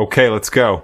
Okay, let's go.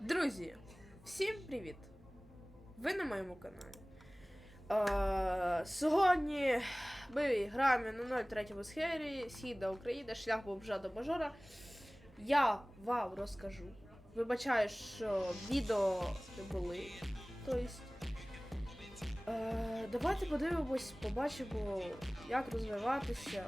Друзі, всім привіт! Ви на моєму каналі. Е, сьогодні ми граємо на 03 схері Східна Україна, шлях бомжа до мажора. Я вам розкажу. Вибачаю, що відео не були. Тобто, давайте подивимось, побачимо, як розвиватися,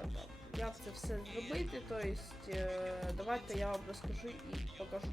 як це все зробити. Тобто, е, давайте я вам розкажу і покажу.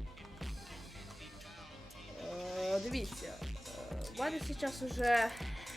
Е, Дивіться, е, в мене зараз уже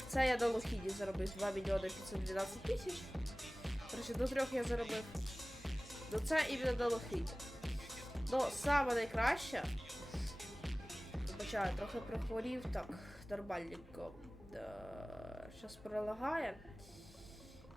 це я на лохіді заробив 2 мільйони 512 тисяч. Короче, до трьох я заробив. Ну це іменно на лохіді. Ну, саме найкраще. Вибачаю, трохи прихворів, так, нормальненько. Щас пролагає.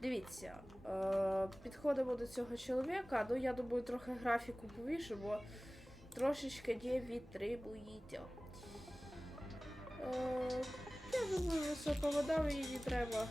Дивіться, е, підходимо до цього чоловіка. Ну, я думаю, трохи графіку повішимо. Трошечки не відтримуєте. Е, Я думаю, висока вода мені не треба.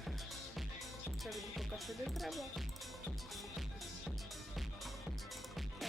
Це мені поки що не треба.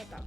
Отак.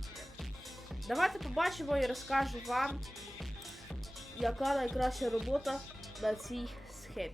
Давайте побачимо і розкажу вам, яка найкраща робота на цій схемі.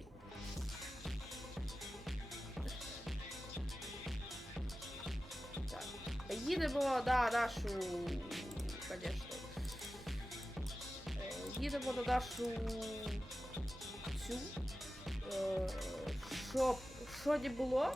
Так. Їдемо на нашу. Е, Їдемо на нашу цю. Щоб що не було.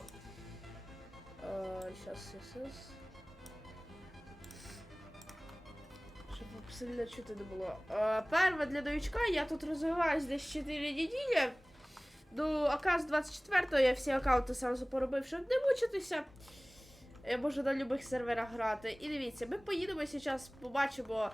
Щас, щас, щас. Щоб сильно чути не було. Е, Перше для новичка я тут розвиваюсь десь 4 неділі. До АК з 24 я всі аккаунти сразу поробив, щоб не мучитися. Я можу на любих серверах грати. І дивіться, ми поїдемо зараз, побачимо.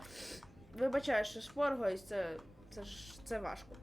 Вибачаю, що шпоргаюсь, це, це ж це важко.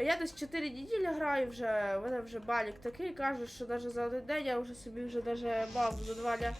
Я десь 4 неділі граю вже, в мене вже балік такий, каже, що навіть за один день я вже собі вже даже мав за два, ля,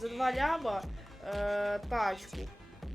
за два ляма е, тачку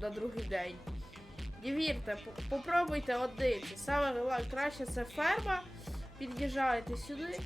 на другий день. Не вірте, по- попробуйте один. Саме ла- краще це ферма. Під'їжджаєте сюди.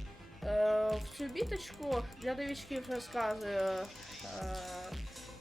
Е, в цю біточку для новичків розказую. Е,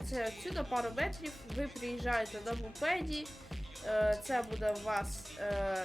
це отсюди пару метрів. Ви приїжджаєте на мопеді. Е, це буде у вас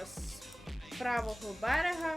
з правого берега.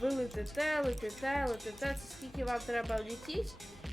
Ви летите, летите, летите. Це скільки вам треба летіти?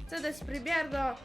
Це десь примерно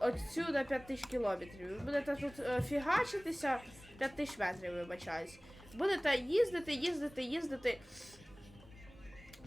отсюди 5000 кілометрів. Ви будете тут фігачитися 5000 метрів, вибачаюсь. Будете їздити, їздити, їздити.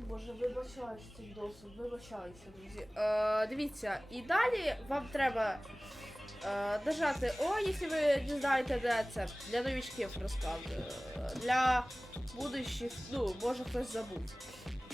Боже, вибачаюсь цим досвід, вибачаюся, друзі. Е, дивіться, і далі вам треба е, нажати О, якщо ви не знаєте, де це. Для новичків розказую. Для будущих, ну, може хтось забув.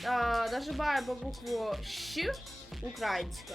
Е, нажимаємо букву Щ українська.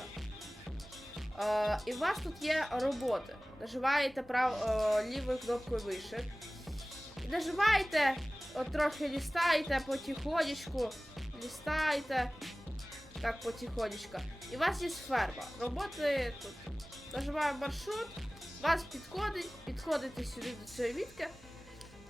Е, і у вас тут є роботи. Нажимаєте прав, е, лівою кнопкою вище. І нажимаєте, от трохи лістаєте потихонечку, лістаєте, так потихонечку. І у вас є ферма. Роботи тут. Нажимаємо маршрут, вас підходить, підходите сюди до цієї відки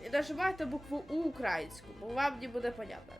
і нажимаєте букву У українську, бо вам не буде понятно.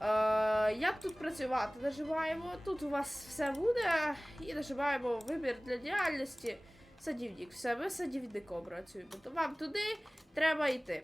Е, як тут працювати? Нажимаємо, тут у вас все буде, і нажимаємо вибір для діяльності. Садівник. Все, ви садівником працюємо. То вам туди треба йти.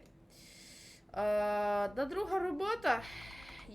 Е, на друга робота.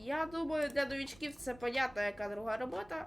Я думаю, для новичків це понятно, яка друга робота.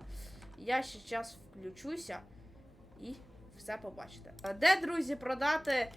Я ще час включуся і все побачите. Де, друзі, продати.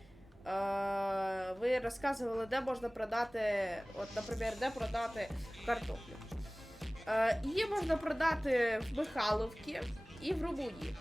Е, ви розказували, де можна продати, от, наприклад, де продати картоплю. Е, її можна продати в Михайловці і в Румунії.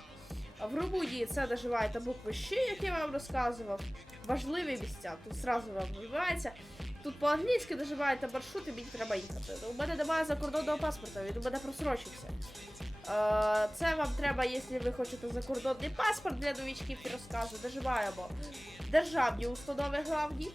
В Румунії це наживаєте букви «щ», як я вам розказував. Важливі місця. Тут зразу вам вибивається. Тут по-англійськи наживаєте маршрут і мені треба їхати. У мене немає закордонного паспорта, він у мене просрочився. Е, Це вам треба, якщо ви хочете закордонний паспорт для новичків і розказу. Наживаємо державні установи главні.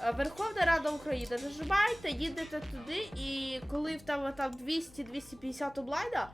Е, Верховна Рада України нажимаєте, їдете туди, і коли там, там 200-250 онлайна,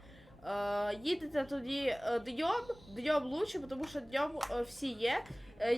е, їдете тоді днем, днем лучше, тому що днем всі є.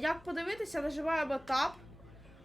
Як подивитися, нажимаємо е,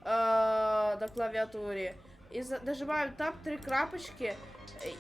на клавіатурі. І нажимаємо там три крапочки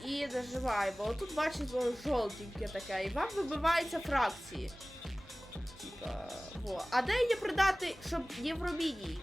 і нажимаємо. Отут бачите жовтеньке таке, і вам вибиваються фракції. Типа, во. А де є продати, щоб Євромінії?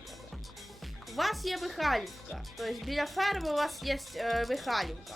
У вас є Михайлівка. Тобто біля ферми у вас є е, Михайлівка.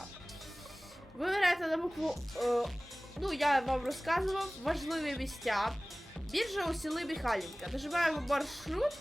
Ви берете на букву. Е, ну, я вам розказував важливі місця. Біржа у селі Михайлівка. Нажимаємо маршрут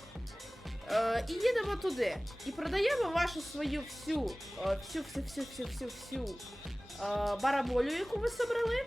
і їдемо туди. І продаємо вашу свою всю, е, всю, всю, всю, всю, всю, всю е, бараболю, яку ви собрали.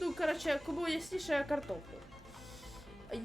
Ну, коротше, кому ясніше картоплю.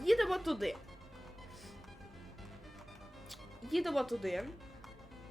Їдемо туди. Їдемо туди.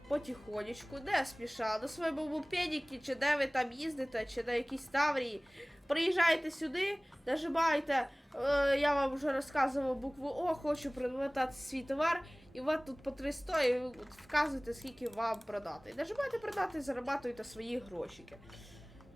Потихонечку, не спіша, на своєму мопедіки, чи де ви там їздите, чи на якійсь таврії. Приїжджаєте сюди, нажимаєте, е, я вам вже розказував букву О, хочу продавати свій товар, і у вас тут по 300, і ви вказуєте, скільки вам продати. І продати і зарабатуєте свої грошики.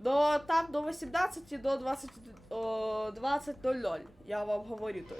До там до 18 до 20, 20.00, я вам говорю, то.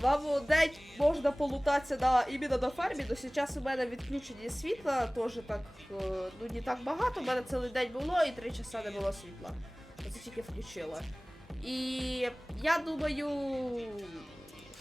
Вам день можна полутатися на іменно на фермі, але зараз у мене відключення світла, теж так, е, ну не так багато, у мене цілий день було і 3 часа не було світла. Тільки включила. І я думаю,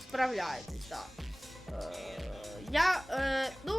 справляєтесь, так. Е, я, е, ну,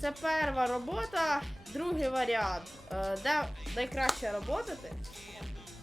це перша робота, другий варіант, е, де найкраще роботати.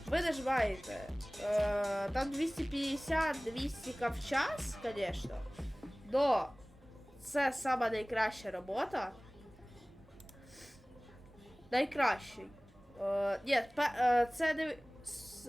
Ви нажимаєте е, там 250-200 в час, звісно. Но це сама найкраща робота. Найкращий. Е, ні, е, це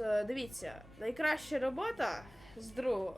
е, дивіться, найкраща робота з другого.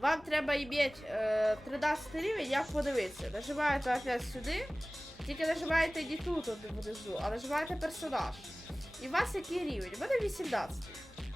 Вам треба іметь е, 13 рівень, як подивитися. Нажимаєте опять сюди, тільки нажимаєте не тут внизу, а нажимаєте персонаж. І у вас який рівень? У мене 18.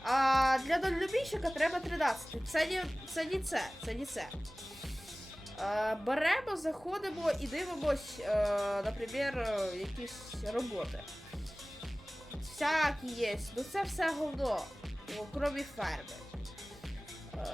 А для дольнобійщика треба 13. Це не це, не це, це не це. Е, беремо, заходимо і дивимось, наприклад, якісь роботи. Всякі є. Ну це все говно. Кромі ферми. Е,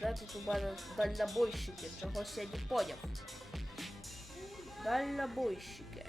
де тут у мене дальнобойщики? Чогось я не поняв. Дальнобойщики.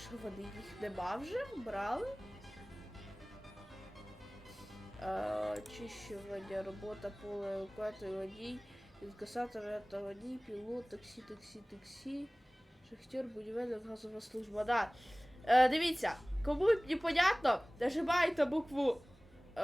Що вони їх нема вже? Брали? Е, Очищування, робота поле, уклади водій, інкасатор, водій, пілот, таксі, таксі, таксі, шахтер, будівельник, газова служба. Да. Е, дивіться, кому непонятно, нажимаєте букву е,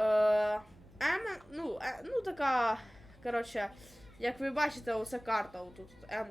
М, ну, е, ну така, коротше, як ви бачите, оця карта, отут М,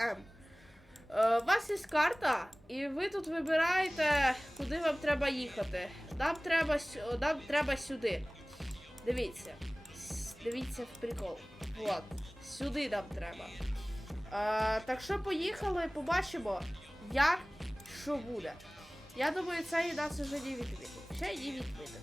М. Е, У вас є карта, і ви тут вибираєте, куди вам треба їхати. Нам треба, нам треба сюди. Дивіться. Дивіться в прикол. От. Сюди нам треба. Е, так що поїхали, побачимо, як що буде. Я думаю, це і нас вже не відмітить. Ще не відмітить.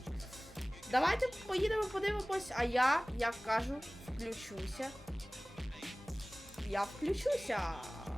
Давайте поїдемо, подивимось, а я, як кажу, включуся. Я включуся.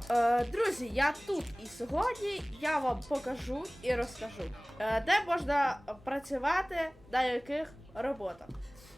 Е, друзі, я тут і сьогодні я вам покажу і розкажу, е, де можна працювати на яких роботах.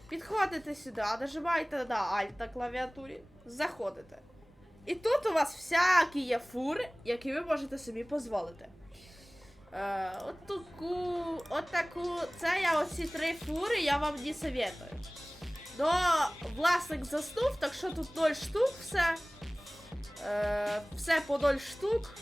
Підходите сюди, нажимаєте на Alt на клавіатурі, заходите. І тут у вас всякі є фури, які ви можете собі дозволити. Е, от це я оці три фури, я вам не советую. Но власник заснув, так що тут 0 штук все. Е, все по 0 штук,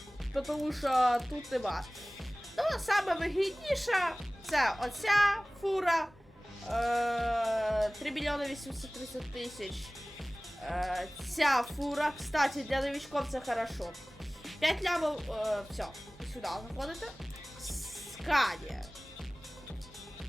тому що тут нема. Ну, саме вигідніша це оця фура. Е, 3 мільйони 830 тисяч. Е, ця фура, кстати, для новичков це хорошо. 5 лямов, е, все, сюди заходите. Сканія.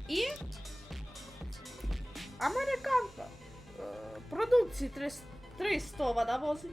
І американка. Е, продукції 300, 300 вона возить.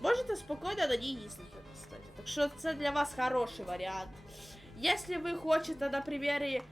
Можете спокійно на ній їздити, кстати. Так що це для вас хороший варіант. Якщо ви хочете, на примірі.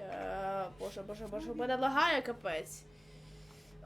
Е, боже, боже, боже, у мене лагає капець.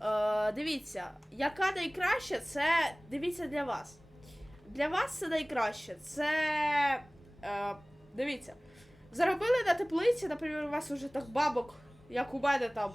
Е, дивіться, яка найкраща, це дивіться для вас. Для вас це найкраще. Це. Е, дивіться. Заробили на теплиці, наприклад, у вас уже так бабок, як у мене там.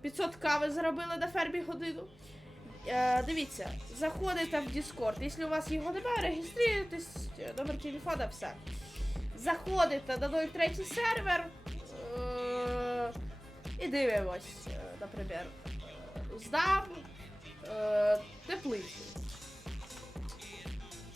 500 кави заробили на фермі годину. е, дивіться, заходите в Discord. Якщо у вас його немає, реєструєтесь, е, номер телефона, все. Заходите на 03 сервер. Е, і дивимось, е, наприклад, здам е, теплицю.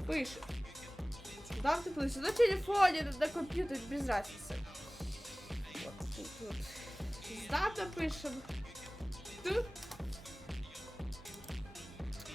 Пише. Здам теплицю на телефоні, на, на комп'ютері, без разницы. От тут, тут. Здам напишем. Тут.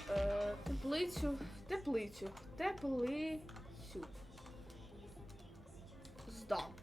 Е, теплицю, теплицю, теплицю. Здам.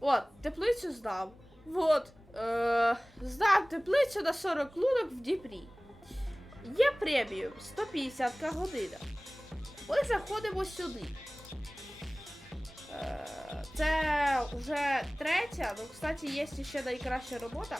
От, теплицю здам. Вот. Е, здам теплицю на 40 лунок в Дніпрі. Є преміум 150 година. Ми заходимо сюди. Е, Це вже третя, ну, кстати, є ще найкраща робота.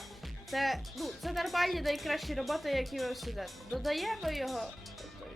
Це, ну, це нормальні найкращі роботи, які ви сюди. Додаємо його. тобто,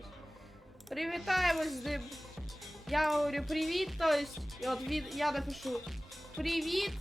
Привітаємось з ним. Я говорю привіт, то есть, і от він, я напишу привіт.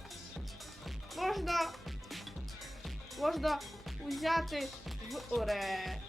Можна. Можна взяти в оре.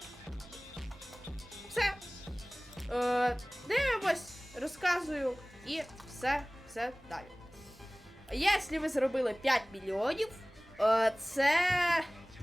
Е, дивимось, розказую і все, все далі. Якщо ви зробили 5 мільйонів, е, це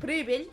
прибіль.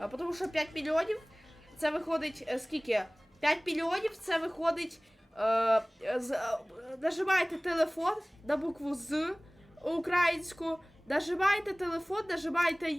Е, Тому що 5 мільйонів це виходить скільки? 5 мільйонів це виходить. Нажимаєте телефон на букву З українську, нажимаєте телефон, нажимаєте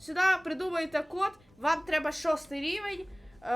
сюди, придумуєте код, вам треба шостий рівень,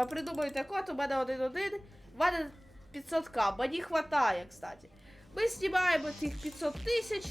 придумуєте код, у мене один-один, в мене 500к, мені хватає, кстати. Ми знімаємо тих 500 тисяч,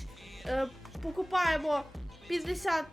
е, покупаємо 50,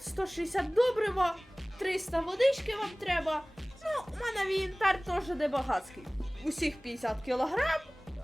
160 добрива, 300 водички вам треба. Ну, у мене інвентар теж не багатський. Усіх 50 кілограм. Е,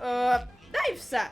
да і все.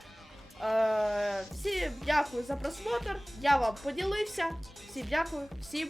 Е, всім дякую за просмотр. Я вам поділився. Всім дякую, всім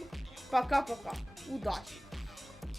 пока-пока. Удачі!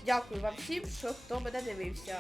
Дякую вам всім, що хто мене дивився.